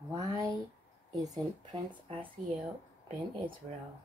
why isn't Prince Asiel Ben Israel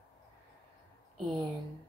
and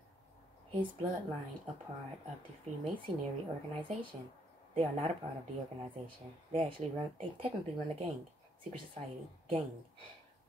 his bloodline a part of the Freemasonry organization? They are not a part of the organization. They actually run they technically run a gang, secret society, gang.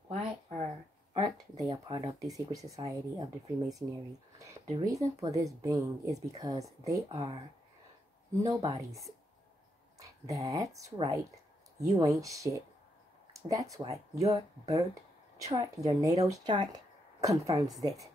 Why are aren't they a part of the secret society of the Freemasonry? The reason for this being is because they are nobodies. That's right. You ain't shit. That's why your birth chart, your natal chart, confirms this.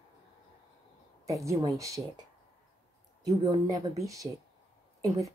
That you ain't shit. You will never be shit. And with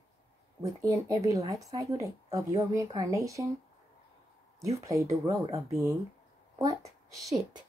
within every life cycle that, of your reincarnation, you've played the role of being what? Shit.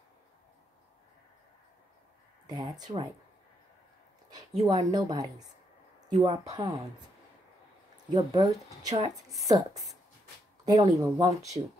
That's right. You are nobodies. You are pawns. Your birth chart sucks. They don't even want you.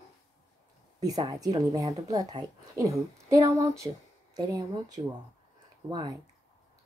Besides, you don't even have the blood type. Anywho, they don't want you. They didn't want you all. Why?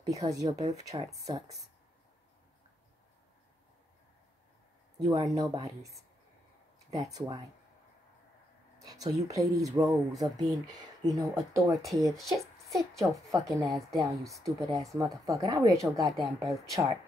Because your birth chart sucks. You are nobodies. That's why. So you play these roles of being, you know, authoritative. Just sit your fucking ass down, you stupid ass motherfucker. I read your goddamn birth chart.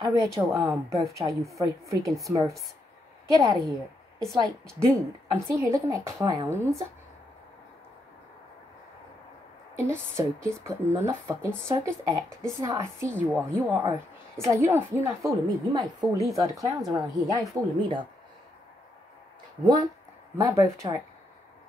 I read your um birth chart, you freaking smurfs. Get out of here. It's like, dude, I'm sitting here looking at clowns in the circus putting on a fucking circus act. This is how I see you all. You all are. It's like you don't. You're not fooling me. You might fool these other clowns around here. Y'all ain't fooling me though. One, my birth chart.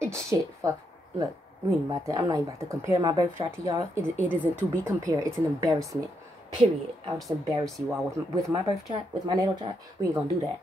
It's shit. Fuck. Look, we ain't about to. I'm not even about to compare my birth chart to y'all. It, it isn't to be compared. It's an embarrassment. Period. I'll just embarrass you all with with my birth chart, with my natal chart. We ain't gonna do that,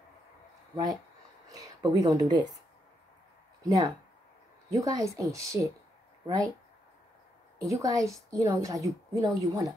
right? But we gonna do this. Now, you guys ain't shit, right? And you guys, you know, it's like you, you know, you wanna.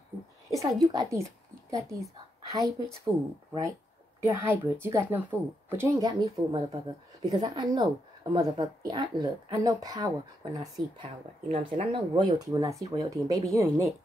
It's like you got these, you got these hybrids food, right? They're hybrids. You got them food, but you ain't got me food, motherfucker. Because I, I know a motherfucker. I, look, I know power when I see power. You know what I'm saying? I know royalty when I see royalty. And baby, you ain't it.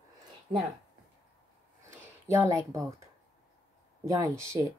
Now, y'all like both. Y'all ain't shit.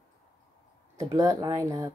The bloodline of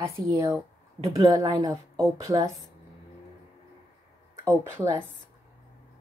Asiel, the bloodline of O plus, O plus,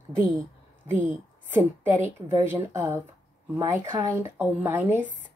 the the synthetic version of my kind O minus,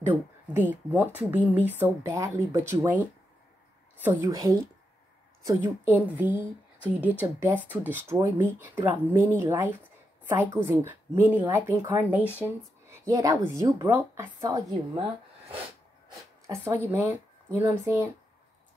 the the want to be me so badly but you ain't, so you hate, so you envy, so you did your best to destroy me throughout many life cycles and many life incarnations. Yeah, that was you, bro. I saw you, man. I saw you, man. You know what I'm saying?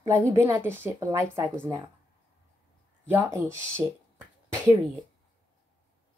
Like, we've been at this shit for life cycles now. Y'all ain't shit. Period.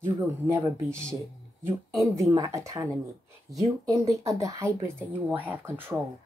You will never be shit. You envy my autonomy. You envy other hybrids that you will have control.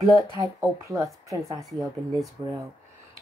Blood type O plus, Prince Asiel Ben Israel,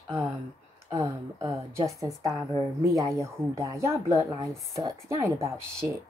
um, um, uh, Justin Staver, Mia Yehuda. Y'all bloodline sucks. Y'all ain't about shit.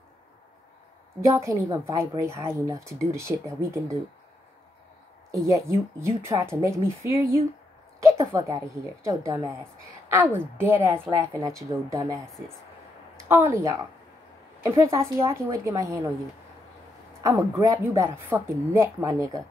Y'all can't even vibrate high enough to do the shit that we can do and yet you you try to make me fear you? Get the fuck out of here, Joe dumbass. I was dead ass laughing at you little dumbasses. All of y'all. And Prince I see y'all, I can't wait to get my hand on you. I'ma grab you by the fucking neck, my nigga.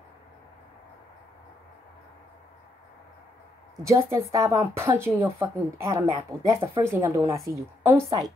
Justin stop, I'm punching your fucking Adam apple. That's the first thing I'm doing I see you. On sight.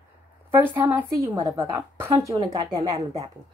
First time I see you, motherfucker, I'll punch you in the goddamn Adam apple.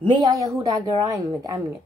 Me, I who that girl, I ain't I mean,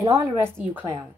and all the rest of you clowns.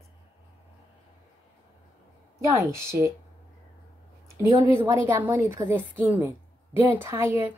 Y'all ain't shit. And the only reason why they got money is because they're scheming. Their entire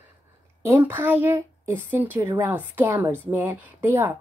empire is centered around scammers, man. They are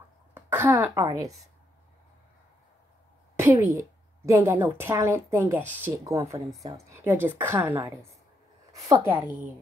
con artists. Period. They ain't got no talent. They ain't got shit going for themselves. They're just con artists. Fuck out of here.